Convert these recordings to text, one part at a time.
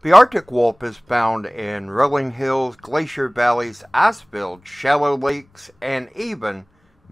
The Arctic wolf is found in rolling hills, glacier valleys, ice fields, shallow lakes, and even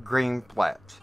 green flats.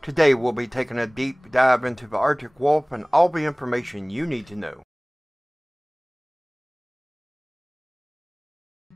Today we'll be taking a deep dive into the Arctic wolf and all the information you need to know.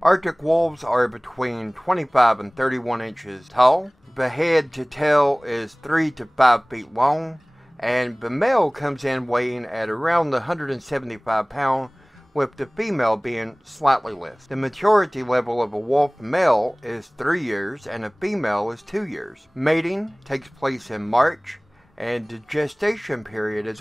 Arctic wolves are between 25 and 31 inches tall. The head to tail is 3 to 5 feet long, and the male comes in weighing at around 175 pounds with the female being slightly less. The maturity level of a wolf male is 3 years and a female is 2 years. Mating takes place in March and the gestation period is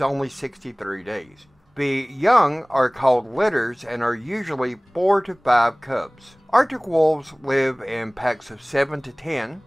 only 63 days. The young are called litters and are usually 4 to 5 cubs. Arctic wolves live in packs of 7 to 10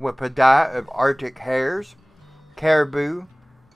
with a diet of Arctic hares, caribou,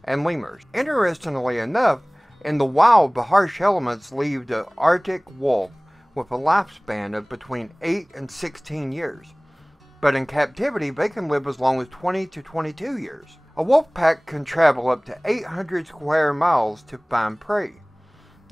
and lemurs. Interestingly enough, in the wild, the harsh elements leave the Arctic wolf with a lifespan of between 8 and 16 years. But in captivity, they can live as long as 20 to 22 years. A wolf pack can travel up to 800 square miles to find prey.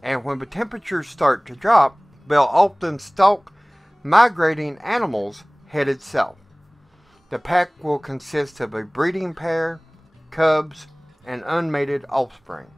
And when the temperatures start to drop, they'll often stalk migrating animals headed south. The pack will consist of a breeding pair, cubs, and unmated offspring.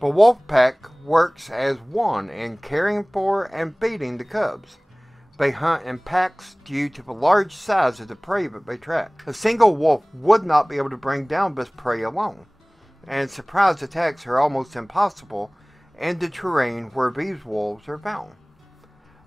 The wolf pack works as one in caring for and feeding the cubs. They hunt in packs due to the large size of the prey that they track. A single wolf would not be able to bring down this prey alone, and surprise attacks are almost impossible in the terrain where these wolves are found.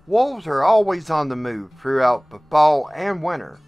Wolves are always on the move throughout the fall and winter,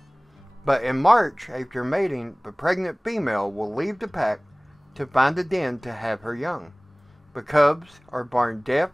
but in March, after mating, the pregnant female will leave the pack to find a den to have her young. The cubs are born deaf,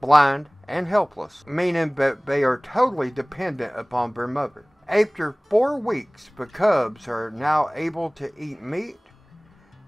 blind, and helpless, meaning that they are totally dependent upon their mother. After four weeks, the cubs are now able to eat meat,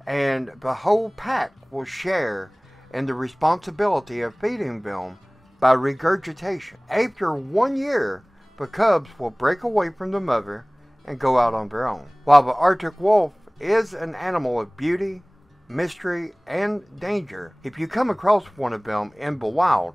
and the whole pack will share in the responsibility of feeding them by regurgitation. After one year, the cubs will break away from the mother and go out on their own. While the Arctic wolf is an animal of beauty, mystery, and danger. If you come across one of them in the wild,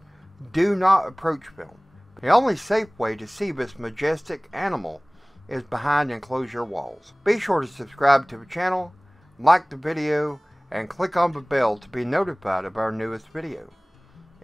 do not approach them. The only safe way to see this majestic animal is behind enclosure walls. Be sure to subscribe to the channel, like the video, and click on the bell to be notified of our newest video.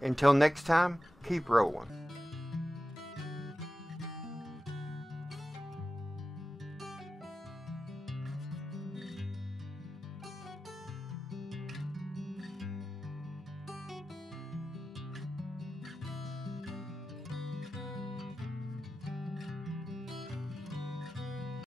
Until next time, keep rolling.